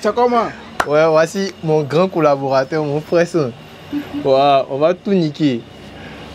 C'est comment Ouais, voici mon grand collaborateur, mon frère. On va tout niquer.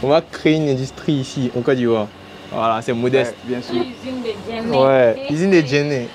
On va créer une industrie ici, en Côte d'Ivoire. Voilà, c'est modeste. Bien sûr. Usine de Djemé. Ouais, usine de Djemé.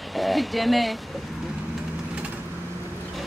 Djemé.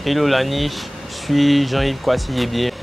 Hello la niche, je suis Jean-Yves Kwasi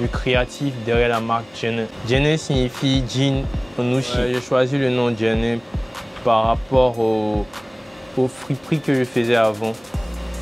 le créatif derrière la marque Djene. Djene signifie jean en. J'ai choisi le nom Djene par rapport au, au friperie que je faisais avant.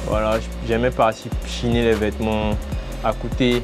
Voilà, j'aimais partir chiner les vêtements à côté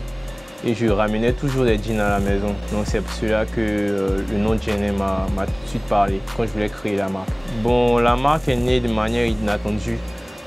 et je ramenais toujours des jeans à la maison. Donc c'est pour cela que euh, le nom Jenny m'a tout de suite parlé quand je voulais créer la marque. Bon, la marque est née de manière inattendue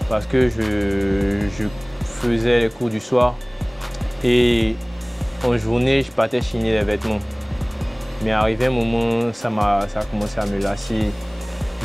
parce que je, faisais les cours du soir et en journée, je partais chiner les vêtements. Mais arrivé un moment, ça, ça a commencé à me lasser.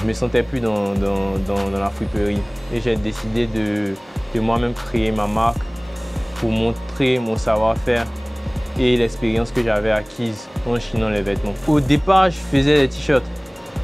Je me sentais plus dans, dans, dans, la friperie. Et j'ai décidé de, de moi-même créer ma marque pour montrer mon savoir-faire et l'expérience que j'avais acquise en chinant les vêtements. Au départ, je faisais des t-shirts.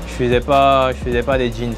Je faisais faisais pas des jeans.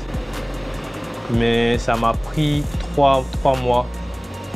Mais ça m'a pris trois, trois mois.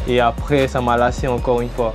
Et après, ça m'a lassé encore une fois.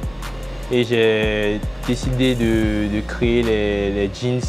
Et j'ai décidé de, créer les, jeans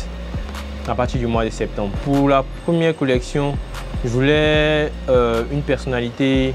à partir du mois de septembre. Pour la première collection, je voulais euh, une personnalité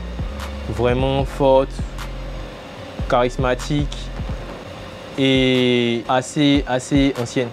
vraiment forte, charismatique et assez, assez ancienne.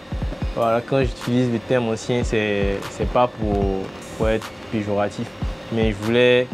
Voilà, quand j'utilise le terme ancien, c'est n'est pas pour, pour être péjoratif, mais je voulais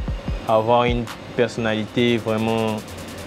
avoir une personnalité vraiment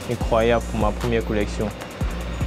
incroyable pour ma première collection.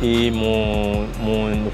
Et mon,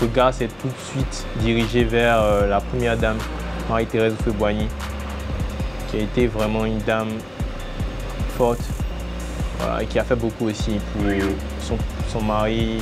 regard s'est tout de suite dirigé vers euh, la première dame, Marie-Thérèse Feu-Boigny, qui a été vraiment une dame forte, et qui a fait beaucoup aussi pour son, son mari,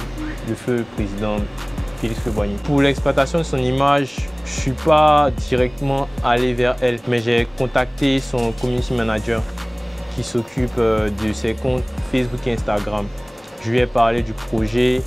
le feu président Félix Feboigny. Pour l'exploitation de son image, je ne suis pas directement allé vers elle, mais j'ai contacté son community manager qui s'occupe euh, de ses comptes Facebook et Instagram. Je lui ai parlé du projet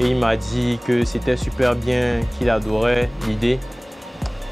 et il m'a dit que c'était super bien, qu'il adorait l'idée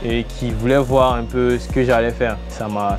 et qu'il voulait voir un peu ce que j'allais faire. Ça m'a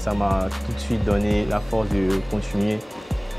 tout de suite donné la force de continuer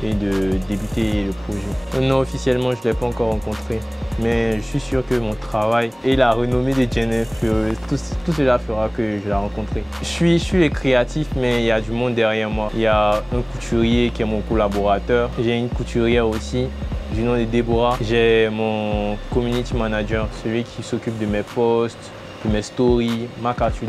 et de débuter le projet. Non, officiellement, je ne l'ai pas encore rencontré, mais je suis sûr que mon travail et la renommée de Jennifer, tout, tout, cela fera que je la rencontrerai. Je suis, je suis créatif, mais il y a du monde derrière moi. Il y a un couturier qui est mon collaborateur. J'ai une couturière aussi du nom de Deborah. J'ai mon community manager, celui qui s'occupe de mes posts, de mes stories, Arthur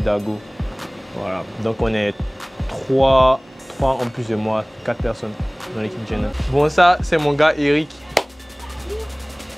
Dago. Voilà, donc on est trois, trois en plus de moi, quatre personnes dans l'équipe Jenna. Bon, ça, c'est mon gars Eric.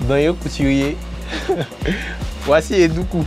Dans Yo Couturier. Voici Edoukou.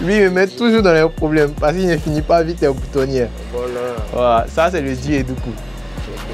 Lui, il me met toujours dans les problèmes parce qu'il ne finit pas vite les boutonnières. Voilà. voilà. Ça, c'est le dieu Edoukou.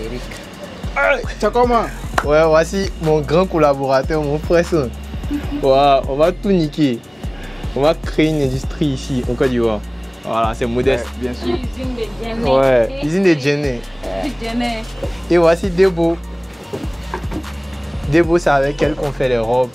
Eric. C'est comment Ouais, voici mon grand collaborateur, mon frère. Voilà, on va tout niquer. On va créer une industrie ici, en Côte d'Ivoire. Voilà, c'est modeste. bien sûr. Usine de Djemé. Ouais, usine de Djemé. Et voici Debo. Debo, c'est avec elle qu'on fait les robes.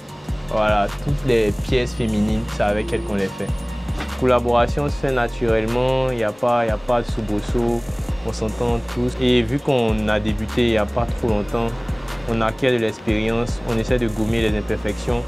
Voilà, toutes les pièces féminines, c'est avec elle qu'on les fait. La collaboration se fait naturellement, il n'y a, pas, a pas de soubresaut, on s'entend tous. Et vu qu'on a débuté il n'y a pas trop longtemps, on acquiert de l'expérience, on essaie de gommer les imperfections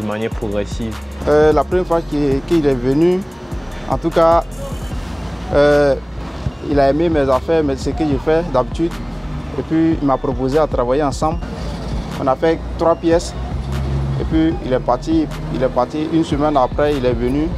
de manière progressive. Euh, la première fois qu'il est venu, en tout cas, euh, il a aimé mes affaires, mais ce que je fais d'habitude. Et puis il m'a proposé à travailler ensemble. On a fait trois pièces. Et puis il est parti, il est parti une semaine après, il est venu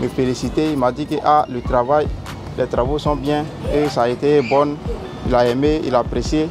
me féliciter. Il m'a dit que ah, le travail, les travaux sont bien et ça a été bon. Il a aimé, il a apprécié.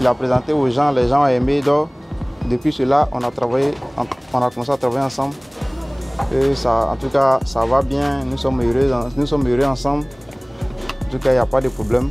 Il a présenté aux gens, les gens ont aimé. Donc depuis cela, on a travaillé, on a commencé à travailler ensemble. Et ça, en tout cas, ça va bien. Nous sommes heureux, nous sommes heureux ensemble. En tout cas, il n'y a pas de problème.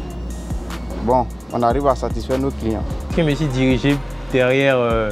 Bon, on arrive à satisfaire nos clients. Je me suis dirigé derrière euh,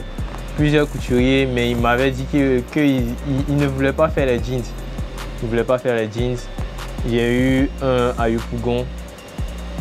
plusieurs couturiers, mais il m'avait dit qu'il ne voulait pas faire les jeans. Il ne voulait pas faire les jeans. J'ai eu un à Yopougon,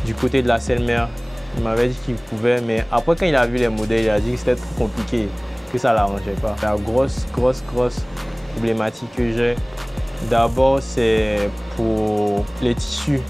du côté de la Selle-Mer. Il m'avait dit qu'il pouvait, mais après quand il a vu les modèles, il a dit que c'était trop compliqué, que ça ne l'arrangeait pas. La grosse, grosse, grosse problématique que j'ai, d'abord c'est pour les tissus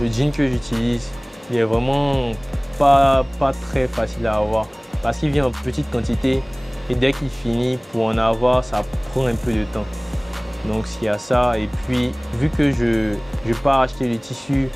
le jean que j'utilise, il est vraiment pas, pas très facile à avoir parce qu'il vient en petite quantité et dès qu'il finit, pour en avoir, ça prend un peu de temps. Donc s'il y a ça, et puis vu que je, je pars acheter les tissus,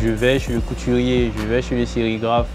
je vais chez le couturier, je vais chez le sérigraphe,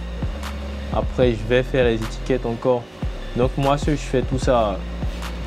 après je vais faire les étiquettes encore. Donc moi, si je fais tout ça,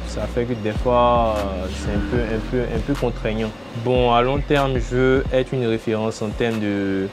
ça fait que des fois, c'est un peu, un, peu, un peu contraignant. Bon, à long terme, je veux être une référence en termes de,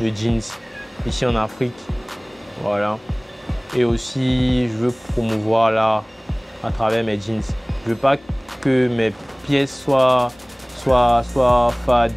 de jeans ici en Afrique. Voilà. Et aussi, je veux promouvoir là à travers mes jeans. Je veux pas que mes pièces soient, soient, soient fades.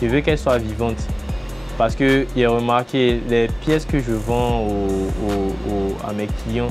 Je veux qu'elles soient vivantes. Parce que j'ai remarqué les pièces que je vends à mes clients,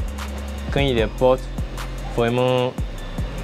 quand ils les portent, vraiment,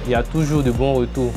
il y a toujours de bons retours.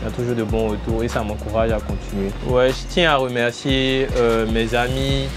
Il y a toujours de bons retours et ça m'encourage à continuer. Ouais, je tiens à remercier euh, mes amis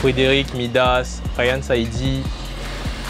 Frédéric Midas, Ryan Saidi,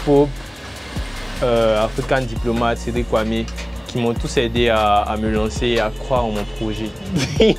Pope, euh, African Diplomate, Cédric Kwame, qui m'ont tous aidé à, me lancer et à croire en mon projet.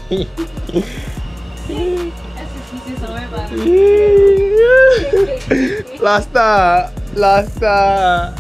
la star, la star.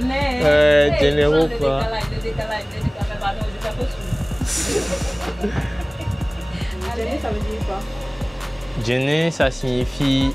Ouais, généraux quoi. Jenny, ça signifie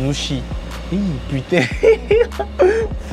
Nushi. putain.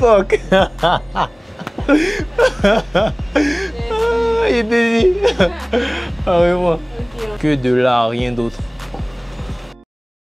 Fuck. Ah, il est Ah, oui, moi. Que de là, rien d'autre.